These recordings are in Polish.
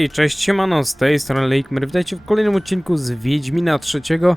Hej, cześć, siemano, z tej strony Lakemer, witajcie w kolejnym odcinku z Wiedźmina trzeciego.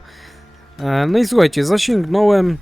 E, No i słuchajcie, zasięgnąłem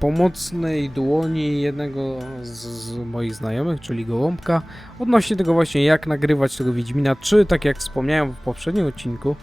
pomocnej dłoni jednego z, z moich znajomych, czyli Gołąbka, odnośnie tego właśnie jak nagrywać tego Wiedźmina, czy tak jak wspomniałem w poprzednim odcinku,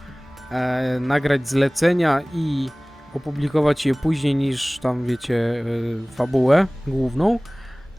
e, nagrać zlecenia i opublikować je później niż tam wiecie e, fabułę główną,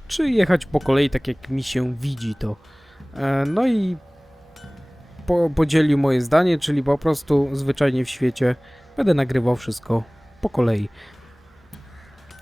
czy jechać po kolei tak jak mi się widzi to. E, No i po, podzielił moje zdanie, czyli po prostu zwyczajnie w świecie będę nagrywał wszystko po kolei.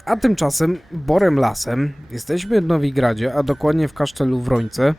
A tymczasem Borem Lasem jesteśmy w Nowigradzie, a dokładnie w kasztelu Wrońce,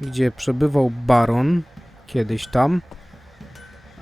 gdzie przebywał baron kiedyś tam.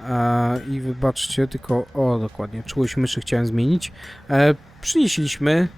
E, I wybaczcie, tylko o dokładnie, czułość myszy chciałem zmienić. E, przynieśliśmy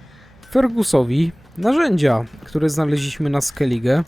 Fergusowi narzędzia, które znaleźliśmy na Skellige.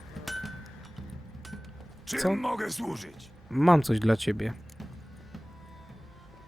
Czym Co? mogę służyć? Mam coś dla ciebie.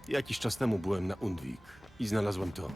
Jakiś czas temu byłem na Undwik i znalazłem to.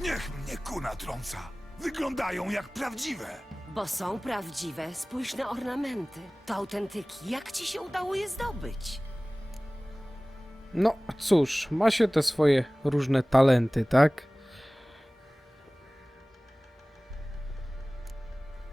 Niech mnie kuna trąca. Wyglądają jak prawdziwe. Bo są prawdziwe, spójrz na ornamenty. To autentyki. Jak ci się udało je zdobyć? No cóż, ma się te swoje różne talenty, tak?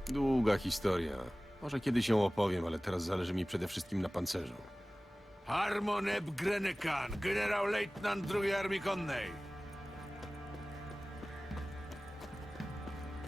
Długa historia. Może kiedyś ją opowiem, ale teraz zależy mi przede wszystkim na pancerzu. Harmon Eb Grenekan, generał-lejtnant II Armii Konnej.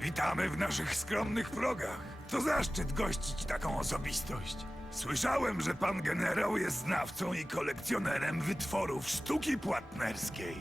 Witamy w naszych skromnych progach. To zaszczyt gościć taką osobistość. Słyszałem, że pan generał jest znawcą i kolekcjonerem wytworów sztuki płatnerskiej.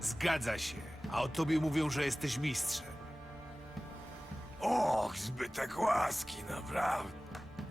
Zgadza się, a o tobie mówią, że jesteś mistrzem. Och, zbytek łaski, naprawdę.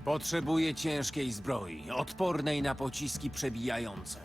Potrzebuję ciężkiej zbroi, odpornej na pociski przebijające.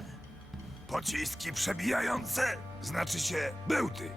Pociski przebijające? Znaczy się bełty.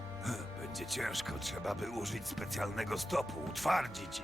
Będzie ciężko, trzeba by użyć specjalnego stopu, utwardzić.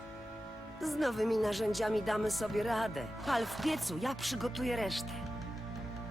Z nowymi narzędziami damy sobie radę. Pal w piecu, ja przygotuję resztę.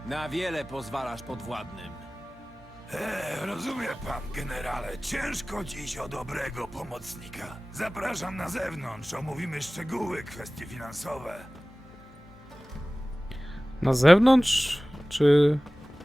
Na wiele pozwalasz podwładnym. E, rozumie pan, generale, ciężko dziś o dobrego pomocnika. Zapraszam na zewnątrz, omówimy szczegóły, kwestie finansowe. Na zewnątrz, czy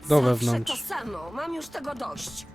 do Zawsze wewnątrz? to samo, mam już tego dość.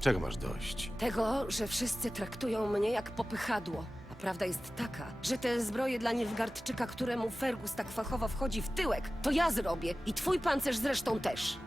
Czego masz dość? Tego, że wszyscy traktują mnie jak popychadło. Prawda jest taka, że te zbroje dla Nilfgaardczyka, któremu Fergus tak fachowo wchodzi w tyłek, to ja zrobię i twój pancerz zresztą też.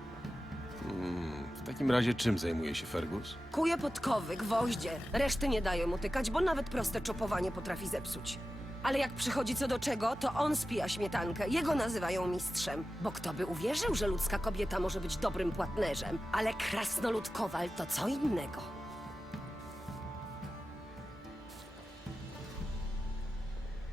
W takim razie czym zajmuje się Fergus? Kuje podkowy, gwoździe. Reszty nie daje mu tykać, bo nawet proste czopowanie potrafi zepsuć. Ale jak przychodzi co do czego, to on spija śmietankę. Jego nazywają mistrzem. Bo kto by uwierzył, że ludzka kobieta może być dobrym płatnerzem? Ale krasnolud kowal to co innego.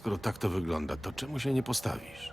Skoro tak to wygląda, to czemu się nie postawisz?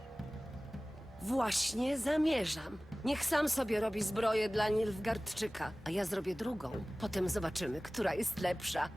Właśnie zamierzam. Niech sam sobie robi zbroję dla Nilfgaardczyka, a ja zrobię drugą. Potem zobaczymy, która jest lepsza.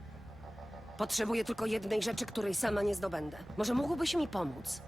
Potrzebuję tylko jednej rzeczy, której sama nie zdobędę. Może mógłbyś mi pomóc?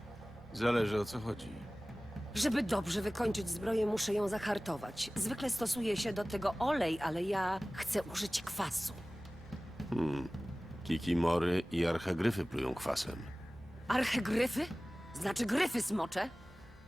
Zależy o co chodzi. Żeby dobrze wykończyć zbroję, muszę ją zahartować. Zwykle stosuje się do tego olej, ale ja chcę użyć kwasu. Kikimory i archegryfy plują kwasem. Archegryfy? Znaczy gryfy smocze?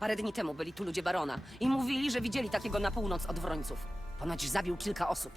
Parę dni temu byli tu ludzie barona i mówili, że widzieli takiego na północ od Wrońców. Ponoć zabił kilka osób.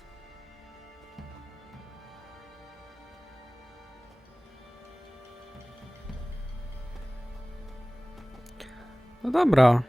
No dobra,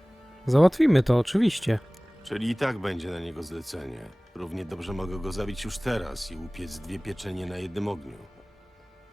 załatwimy to oczywiście. Czyli i tak będzie na niego zlecenie. Równie dobrze mogę go zabić już teraz i upiec dwie pieczenie na jednym ogniu.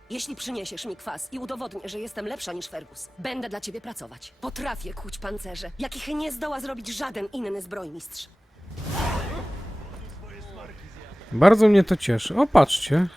Jeśli przyniesiesz mi kwas i udowodnię, że jestem lepsza niż Fergus, będę dla ciebie pracować. Potrafię kuć pancerze, jakich nie zdoła zrobić żaden inny zbrojmistrz. Bardzo mnie to cieszy. O, patrzcie.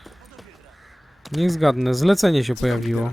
Niech zgadnę, zlecenie się pojawiło.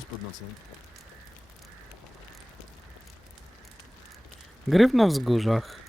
Gryf na wzgórzach.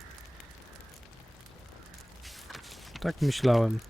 Tak myślałem.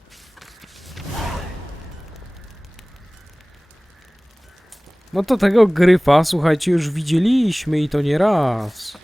No to tego gryfa, słuchajcie, już widzieliśmy i to nie raz.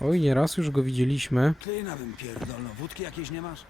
Oj, nieraz już go widzieliśmy. Ty na bym pierdolno, wódki nie masz?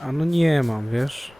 A no nie mam, wiesz.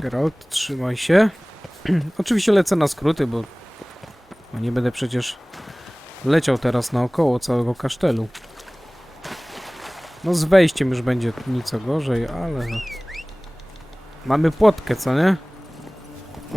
Geralt, trzymaj się. Oczywiście lecę na skróty, bo bo nie będę przecież leciał teraz naokoło całego kasztelu. No z wejściem już będzie nieco gorzej, ale no. Mamy płotkę, co nie?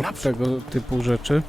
Od tego typu rzeczy.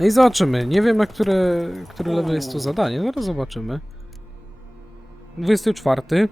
No i zobaczymy. Nie wiem na które, który level jest to zadanie. Zaraz zobaczymy. 24.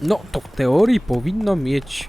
No, to w teorii powinno mieć...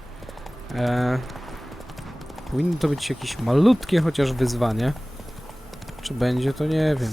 E, powinno to być jakieś malutkie chociaż wyzwanie. Czy będzie, to nie wiem.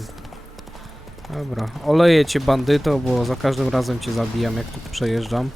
Dobra, oleję cię bandyto, bo za każdym razem cię zabijam jak tu przejeżdżam.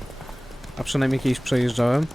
A przynajmniej kiedyś przejeżdżałem.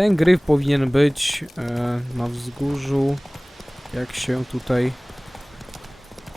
Ten gryf powinien być e, na wzgórzu, jak się tutaj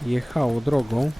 jechało drogą.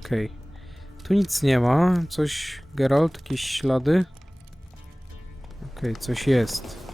Okej. Tu nic nie ma. Coś, Geralt, jakieś ślady? Okej, coś jest.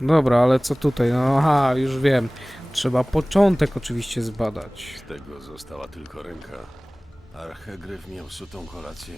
Dobra, ale co tutaj? No aha, już wiem. Trzeba początek oczywiście zbadać. Z tego została tylko ręka. Archegryf miał sutą kolację.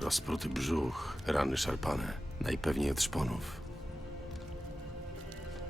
Rozpruty brzuch, rany szarpane. Najpewniej od szponów.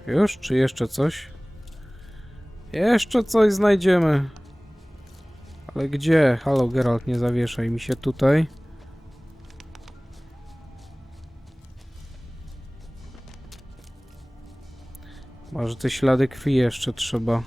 Już? Czy jeszcze coś? Jeszcze coś znajdziemy. Ale gdzie? Halo Geralt, nie zawieszaj mi się tutaj. Może te ślady krwi jeszcze trzeba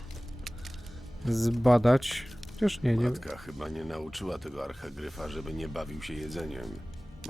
zbadać. Chociaż nie, nie. Matka chyba nie nauczyła tego archegryfa, żeby nie bawił się jedzeniem.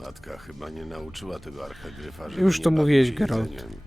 Matka chyba nie nauczyła tego archegryfa, żeby Już nie to bawił mówiłeś, się Geralt. jedzeniem.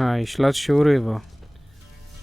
A, i ślad się urywa.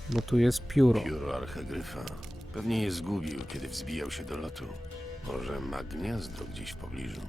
Bo tu jest pióro. Pióro archegryfa. Pewnie je zgubił, kiedy wzbijał się do lotu. Może ma gniazdo gdzieś w pobliżu.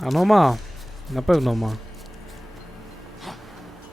A no ma. Na pewno ma.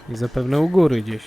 I zapewne u góry gdzieś.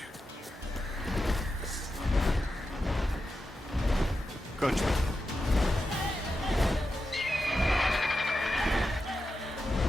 Kończmy.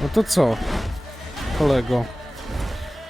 No to co, kolego?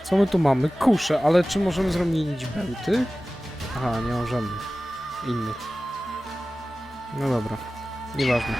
Co my tu mamy? Kusze, ale czy możemy zamienić bełty? Aha, nie możemy. Innych. No dobra, nieważne.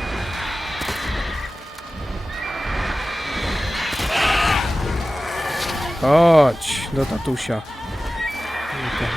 Chodź do tatusia.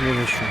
No nie wyszło.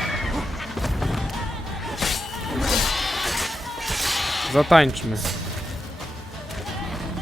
Zatańczmy.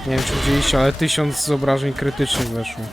Nie wiem czy widzieliście, ale tysiąc zobrażeń krytycznych weszło.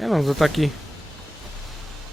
Nie no, to taki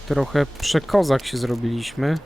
trochę przekozak się zrobiliśmy.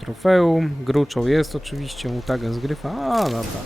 Trofeum, gruczoł jest oczywiście, mutagen z gryfa. A, dobra.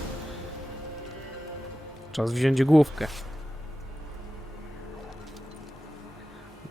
Czas wziąć główkę.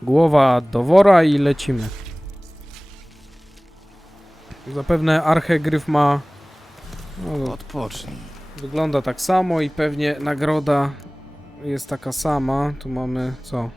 Głowa do wora i lecimy. Zapewne archegryf ma... No, Odpocznij. wygląda tak samo i pewnie nagroda jest taka sama. Tu mamy co?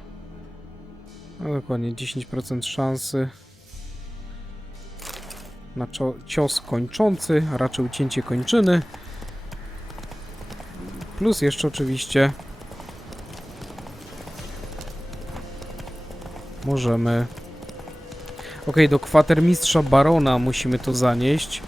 No dokładnie 10% szansy na cios kończący, a raczej ucięcie kończyny. Plus jeszcze oczywiście możemy Okej, do kwatermistrza Barona musimy to zanieść.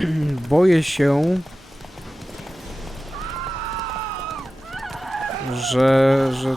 Boję się, że, że...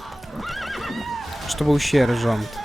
Czy to był sierżant?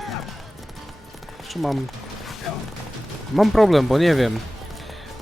Czy mam... Mam problem, bo nie wiem.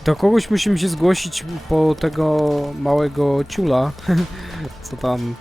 Do kogoś musimy się zgłosić po tego małego ciula, co tam,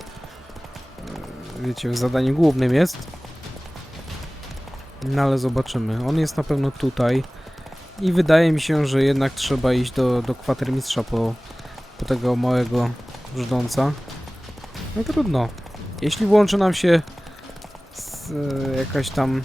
e, wiecie, w zadaniu głównym jest. No ale zobaczymy. On jest na pewno tutaj. I wydaje mi się, że jednak trzeba iść do, do kwatermistrza po, po tego małego brzdąca. No trudno. Jeśli włączy nam się z, e, jakaś tam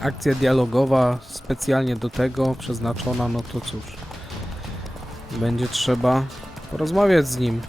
akcja dialogowa specjalnie do tego przeznaczona, no to cóż. Będzie trzeba porozmawiać z nim.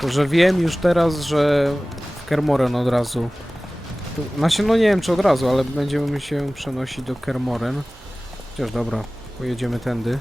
To, że wiem już teraz, że w Kermoren od razu. Znaczy, no nie wiem czy od razu, ale będziemy się przenosić do Kermoren. Chociaż dobra, pojedziemy tędy.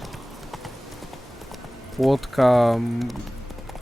Płotka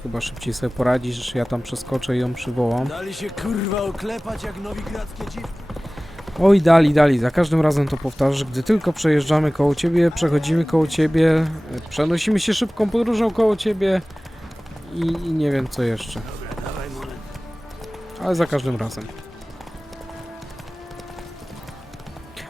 chyba szybciej sobie poradzisz, ja tam przeskoczę i ją przywołam. Dali się kurwa oklepać jak nowigradzkie dziwki. Oj, dali, dali, za każdym razem to powtarzasz, gdy tylko przejeżdżamy koło ciebie, przechodzimy koło ciebie, przenosimy się szybką podróżą koło ciebie i, i nie wiem co jeszcze, ale za każdym razem.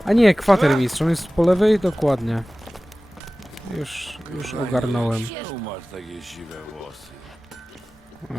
A nie, kwatermistrz, on jest po lewej? Dokładnie. Już, już ogarnąłem.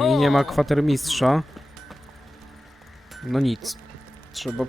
I nie ma kwatermistrza. No nic. Trzeba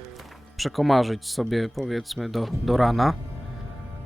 przekomarzyć sobie powiedzmy do, do rana.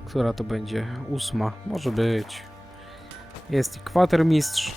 Która to będzie? Ósma. Może być. Jest i kwatermistrz.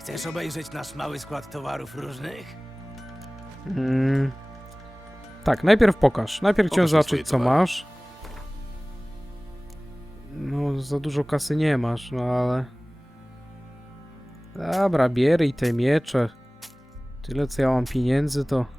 Chcesz obejrzeć nasz mały skład towarów różnych? Mm. Tak, najpierw pokaż. Najpierw chciałem Pokaż mi swoje zobaczyć co towary. masz. No, za dużo kasy nie masz, no ale... Dobra, bierę i te miecze. Tyle co ja mam pieniędzy, to...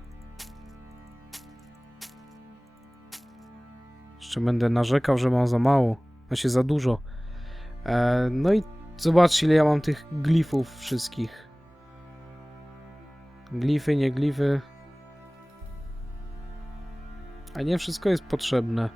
Jeszcze będę narzekał, że mam za mało. Znaczy za dużo. E, no i zobacz ile ja mam tych glifów wszystkich. Glify, nie glify. A nie wszystko jest potrzebne.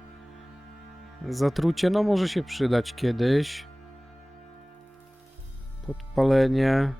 Zatrucie, no może się przydać kiedyś. Podpalenie.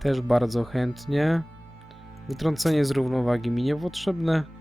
Też bardzo chętnie. Wytrącenie z równowagi mi niepotrzebne.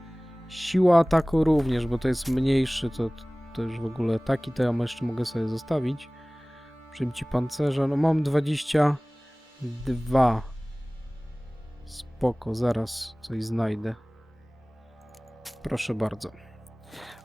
Siła ataku również, bo to jest mniejszy, to, to już w ogóle taki to ja jeszcze mogę sobie zostawić. Przyjmci pancerza, no mam 22. Spoko, zaraz coś znajdę. Proszę bardzo.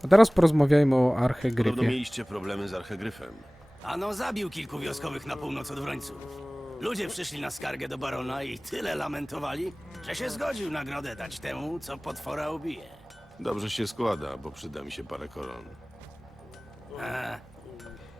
A teraz porozmawiajmy o Podobno Archegryfie. mieliście problemy z archegryfem. Ano zabił kilku wioskowych na północ od Wrońców. Ludzie przyszli na skargę do barona i tyle lamentowali, że się zgodził nagrodę dać temu, co potwora ubije. Dobrze się składa, bo przyda mi się parę koron.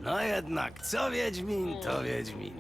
No jednak, co Wiedźmin, to Wiedźmin.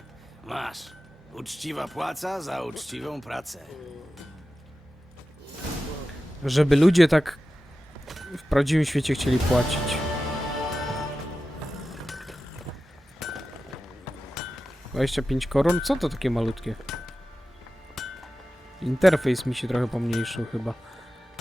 Masz. Uczciwa płaca za uczciwą pracę. Żeby ludzie tak w prawdziwym świecie chcieli płacić. Dwadzieścia pięć koron? Co to takie malutkie? Interfejs mi się trochę pomniejszył chyba.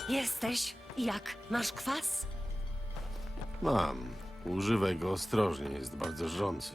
Jesteś? Jak? Masz kwas? Mam. Używaj go ostrożnie, jest bardzo żrący.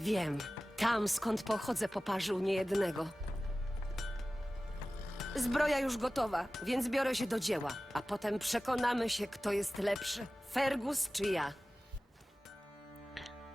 Wiem. Tam, skąd pochodzę, poparzył niejednego. Zbroja już gotowa, więc biorę się do dzieła, a potem przekonamy się, kto jest lepszy. Fergus czy ja?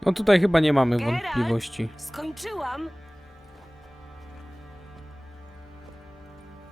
No tutaj chyba nie mamy Geralt? wątpliwości. Skończyłam!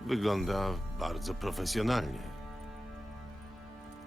Wygląda bardzo profesjonalnie.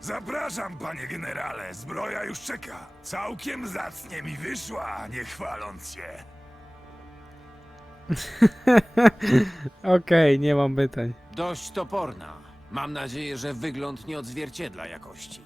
Zapraszam, panie generale, zbroja już czeka. Całkiem zacnie mi wyszła, nie chwaląc się. Okej, nie mam pytań. Dość toporna. Mam nadzieję, że wygląd nie odzwierciedla jakości.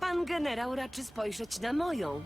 Pan generał raczy spojrzeć na moją.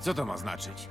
Co to ma znaczyć?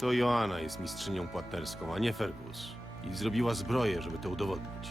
To Joanna jest mistrzynią płatnerską, a nie Fergus. I zrobiła zbroję, żeby to udowodnić.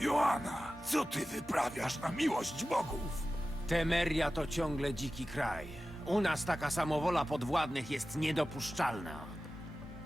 Joanna, co ty wyprawiasz na miłość bogów? Temeria to ciągle dziki kraj. U nas taka samowola podwładnych jest niedopuszczalna.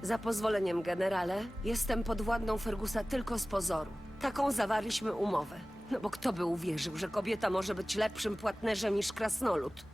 Za pozwoleniem, generale, jestem podwładną Fergusa tylko z pozoru. Taką zawarliśmy umowę. No bo kto by uwierzył, że kobieta może być lepszym płatnerzem niż krasnolud?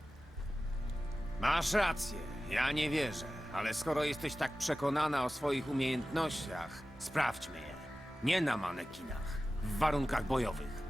Masz rację, ja nie wierzę. Ale skoro jesteś tak przekonana o swoich umiejętnościach, sprawdźmy je. Nie na manekinach, w warunkach bojowych.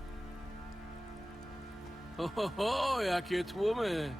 Oho, jakie tłumy!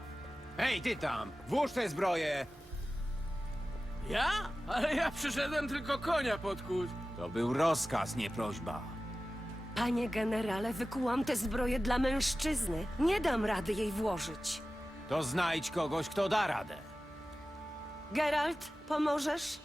Hej, ty tam! Włóż tę zbroję! Ja? Ale ja przyszedłem tylko konia podkuć. To był rozkaz, nie prośba. Panie generale, wykułam tę zbroję dla mężczyzny. Nie dam rady jej włożyć. To znajdź kogoś, kto da radę. Geralt, pomożesz?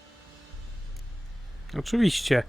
Oczywiście.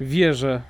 Wierzę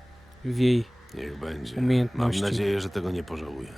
w jej Niech będzie. Mam umiejętności. nadzieję, że tego nie pożałuję.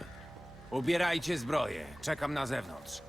Ubierajcie zbroję. Czekam na zewnątrz.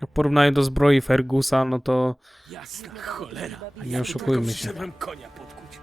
W porównaniu do zbroi Fergusa, no to Jasna cholera. nie oszukujmy się. Konia podkuć.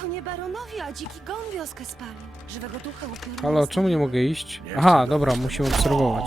To nie baronowie, a dziki gon wioskę spalił. Żywego ducha upiorą. Halo, czemu nie mogę iść? Aha, dobra, musimy obserwować.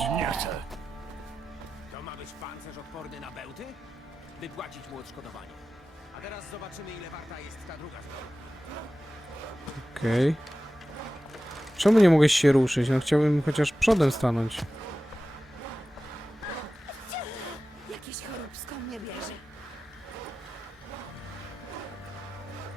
To ma być pancerz odporny na bełty? Wypłacić mu odszkodowanie. A teraz zobaczymy, ile warta jest ta druga zbroja. Okej. Czemu nie mogę się ruszyć? No chciałbym chociaż przodem stanąć.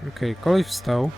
Okej, kolej wstał.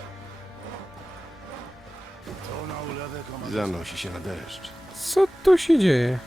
Zanosi się na deszcz. Co tu się dzieje?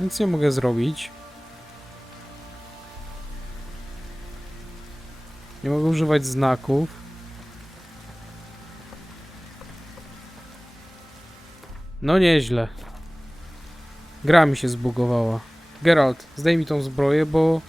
Nic nie mogę zrobić. Nie mogę używać znaków. No nieźle. Gra mi się zbugowała. Geralt, zdejmij tą zbroję, bo...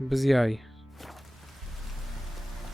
Bez jaj.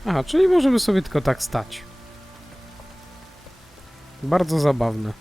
Aha, czyli możemy sobie tylko tak stać. Bardzo zabawne.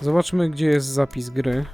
Zobaczmy, gdzie jest zapis gry.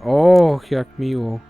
Och, jak miło.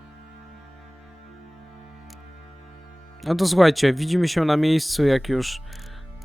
No to słuchajcie, widzimy się na miejscu, jak już,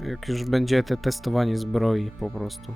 jak już będzie te testowanie zbroi po prostu.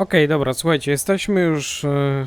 Okej, dobra, słuchajcie, jesteśmy już e,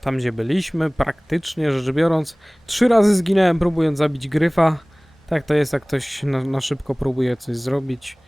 tam, gdzie byliśmy, praktycznie rzecz biorąc. Trzy razy zginąłem próbując zabić gryfa. Tak to jest, jak ktoś na, na szybko próbuje coś zrobić.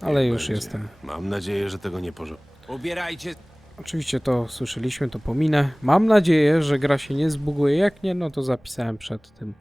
Ale Niech już będzie. jestem. Mam nadzieję, że tego nie pożałuję. Ubierajcie Oczywiście to słyszeliśmy, to pominę. Mam nadzieję, że gra się nie zbuguje. Jak nie, no to zapisałem przed tym,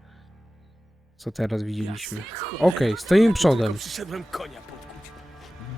co teraz widzieliśmy. Okej, stoimy przodem. Przyszedłem konia podkuć.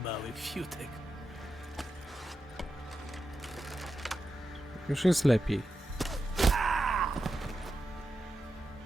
Mały fiutek. Już jest lepiej.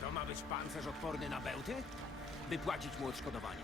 To ma być pancerz odporny na bełty? Wypłacić mu odszkodowanie.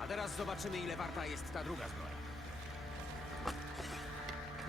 A teraz zobaczymy, ile warta jest ta druga zbroja.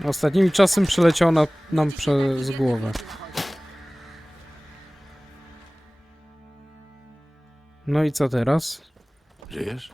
Ostatnimi czasem przeleciał na, nam przez głowę. No i co teraz? Żyjesz?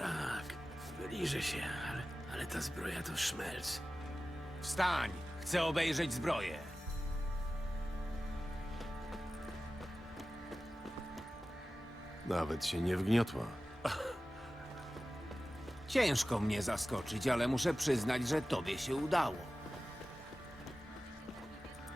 Tak, wyliżę się, ale, ale ta zbroja to szmelc. Wstań! Chcę obejrzeć zbroję. Nawet się nie wgniotła. Ciężko mnie zaskoczyć, ale muszę przyznać, że tobie się udało.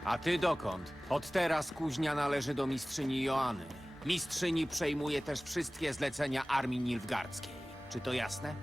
A ty dokąd? Od teraz kuźnia należy do mistrzyni Joanny. Mistrzyni przejmuje też wszystkie zlecenia armii Nilfgardzkiej. Czy to jasne?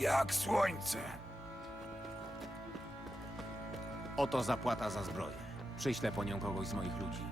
Jak słońce. Oto zapłata za zbroję. Przyślę po nią kogoś z moich ludzi.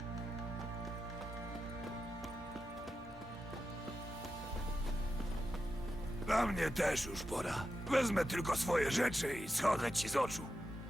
Dla mnie też już pora. Wezmę tylko swoje rzeczy i schodzę ci z oczu.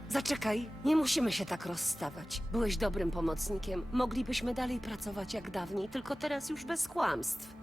Zaczekaj, nie musimy się tak rozstawać. Byłeś dobrym pomocnikiem. Moglibyśmy dalej pracować jak dawniej, tylko teraz już bez kłamstw.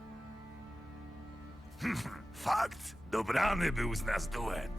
Fakt. Dobrany był z nas duet.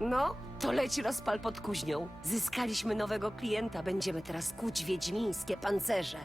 No, to leć rozpal pod kuźnią. Zyskaliśmy nowego klienta, będziemy teraz kuć wiedźmińskie pancerze.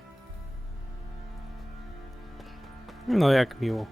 No jak miło.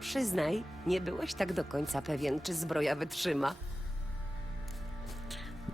Przyznaj, nie byłeś tak do końca pewien, czy zbroja wytrzyma.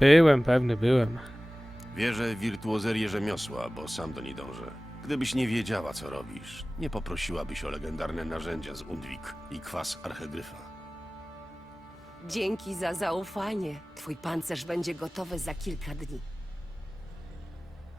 Byłem pewny, byłem. Wierzę w wirtuozerię rzemiosła, bo sam do niej dążę. Gdybyś nie wiedziała, co robisz, nie poprosiłabyś o legendarne narzędzia z Undwik i kwas archegryfa. Dzięki za zaufanie. Twój pancerz będzie gotowy za kilka dni.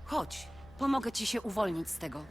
Chodź, pomogę ci się uwolnić z tego.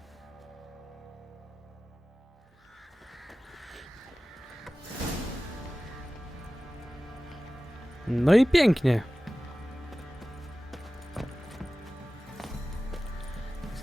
No i pięknie.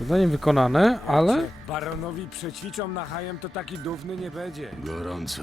Zadanie wykonane, ale Baronowi przećwiczą na hajem, to taki dówny nie będzie. Gorąco.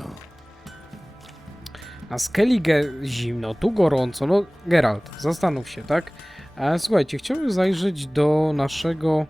na Skellige zimno, tu gorąco. No, Geralt, zastanów się, tak? E, słuchajcie, chciałbym zajrzeć do naszego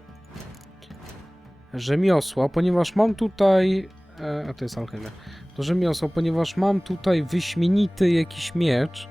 rzemiosła, ponieważ mam tutaj... E, a to jest alchemia. To rzemiosło, ponieważ mam tutaj wyśmienity jakiś miecz.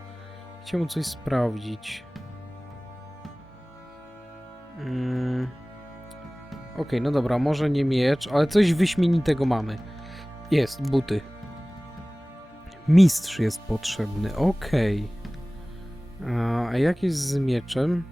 Chciałbym coś sprawdzić. Mm. Okej, no dobra, może nie miecz, ale coś wyśmienitego mamy. Jest, buty. Mistrz jest potrzebny, okej. A, A jak jest z mieczem?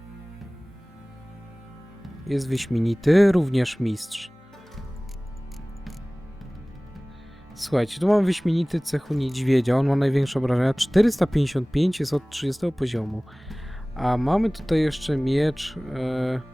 Jest wyśmienity, również mistrz. Słuchajcie, tu mam wyśmienity cechu niedźwiedzia, on ma największe obrażenia. 455 jest od 30 poziomu. A mamy tutaj jeszcze miecz... E...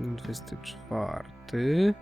24.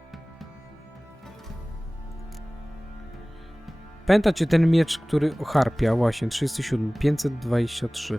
Pamiętacie ten miecz, który ocharpia? Właśnie, 37, 523.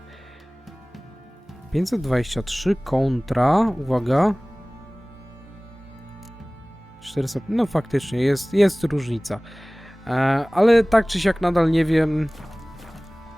523 kontra, uwaga. 400, no faktycznie, jest, jest różnica. E, ale tak czy siak nadal nie wiem,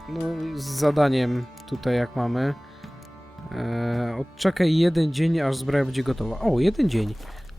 no z zadaniem tutaj jak mamy. E, odczekaj jeden dzień, aż zbroja będzie gotowa. O, jeden dzień.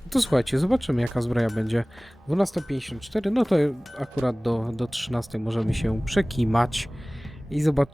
No to słuchajcie, zobaczymy jaka zbroja będzie. 12.54, no to akurat do, do 13 możemy się przekimać i zobacz...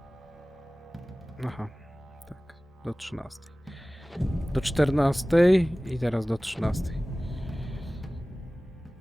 Aha, tak, do 13. Do 14 i teraz do 13.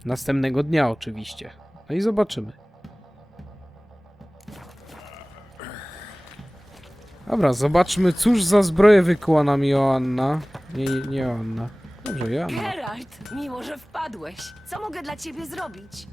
Następnego dnia oczywiście. No i zobaczymy. Dobra, zobaczmy, cóż za zbroję wykuła nam Joanna. Nie, nie Joanna. Dobrze, Joanna. Geralt, miło, że wpadłeś. Co mogę dla ciebie zrobić?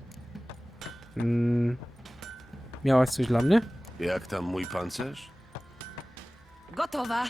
Mm, miałaś coś dla mnie? Jak tam mój pancerz? Gotowa.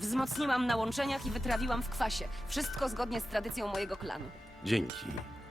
Wzmocniłam na łączeniach i wytrawiłam w kwasie. Wszystko zgodnie z tradycją mojego klanu. Dzięki.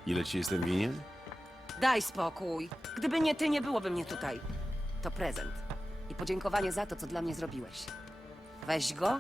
Ile ci jestem winien? Daj spokój. Gdyby nie ty, nie byłoby mnie tutaj. To prezent. I podziękowanie za to, co dla mnie zrobiłeś. Weź go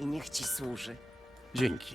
i niech ci służy. Dzięki.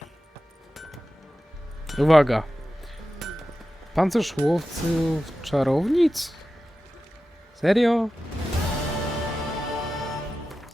Uwaga. Pancerz łowców czarownic? Serio?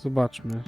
Zobaczmy.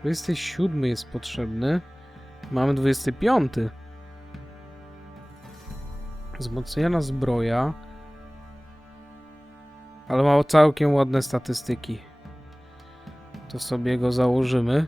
27 jest potrzebny. Mamy 25. Wzmocniona zbroja. Ale ma całkiem ładne statystyki. To sobie go założymy.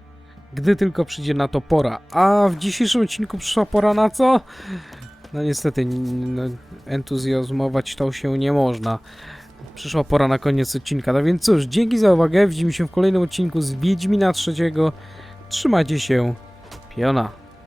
Gdy tylko przyjdzie na to pora. A w dzisiejszym odcinku przyszła pora na co? No niestety, entuzjazmować to się nie można. Przyszła pora na koniec odcinka. No więc cóż, dzięki za uwagę. Widzimy się w kolejnym odcinku z Wiedźmina trzeciego. Trzymajcie się. Piona.